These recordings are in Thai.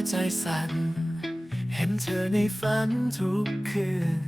วใจสั่น เห็นเธอในฝันทุกคืน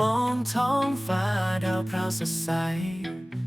มองท้องฟ้าดาวพราวสดใส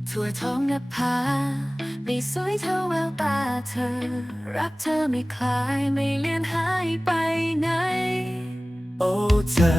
ทั่วท้องนภาไม่สวยเท่าแววตาเธอ รักเธอไม่คลายไม่เลือนหายไปไหน โอ้เธอ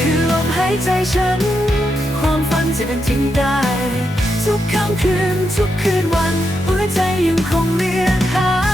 คือลมหายใจฉัน ความฝันจะเป็นจริงได้ ทุกค่ำคืน ทุกคืนวัน หัวใจยังคงเรียกหา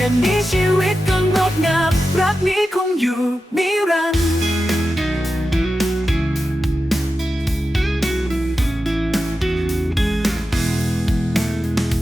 แค่นี้ชีวิตก็งดงาม รักนี้คงอยู่นิรันดร์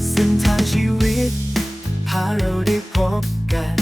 เส้นทางชีวิต พาเราได้พบกัน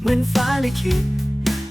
เหมือนฟ้าลิขิต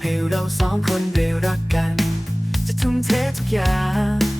ให้เราสองคนได้รักกัน จะทุ่มเททุกอย่าง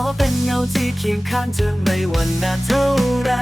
อเป็นเงาที่เคียงข้างเธอไม่วันนานเท่าไร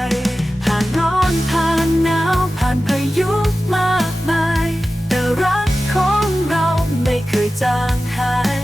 ผ่านร้อนผ่านหนาวผ่านพายุมากมาย แต่รักของเราไม่เคยจางหาย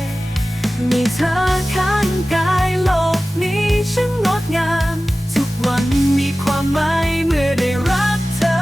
มีเธอข้างกายโลกนี้ช่างงดงาม ทุกวันมีความหมายเมื่อได้รักเธอ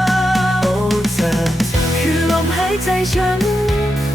โอ้เธอ คือลมหายใจฉัน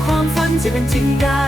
ความฝันจะเป็นจริงได้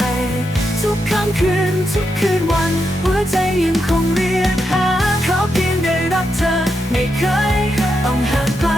ทุกค่ำคืนทุกคืนวันหัวใจ ยังคงเรียกหาเขอเพียงได้รักเธอ ไม่เคยต้องห่างไกล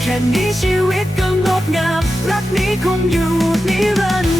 แค่นี้ชีวิตก็งดงาม รักนี้คงอยู่นิรันดร์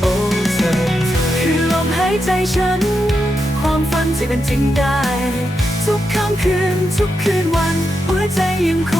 โอ้เธอคือลมหายใจฉัน ความฝันที่เป็นจริงได้ ทุกค่ำคืนทุกคืนวัน หัวใจยังคง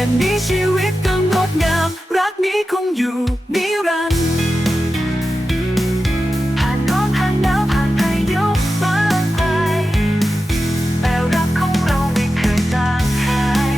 ค่นี้ชีวิตก็งดงาม รักนี้คงอยู่นิรันดร์ผ่านร้อนผ่านหนาวผ่านพายุมากมายแต่รักของเราไม่เคยจางหาย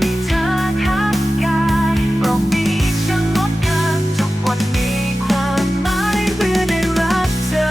มีเธอข้างกายโลกนี้ช่างงดงามทุกวันมีความหมายเมื่อได้รักเธอ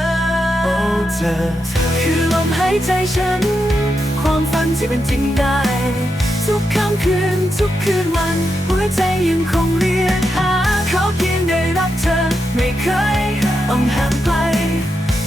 โอ้เธอคือลมหายใจฉัน ความฝันที่เป็นจริงได้ ทุกค่ำคืนทุกคืนวัน หัวใจยังคงเรียกหาขอเพียงได้รักเธอ ไม่เคยต้องห่างไกล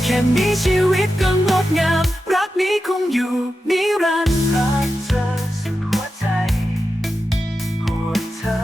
แค่นี้ชีวิตก็งดงาม รักนี้คงอยู่นิรันดร์รักเธอสุดหัวใจห่วเธอ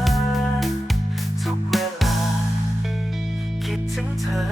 ทุกเวลา คิดถึงเธอ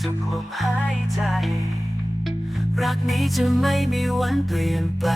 ทุกลมหายใจ รักนี้จะไม่มีวันเปลี่ยนแปลง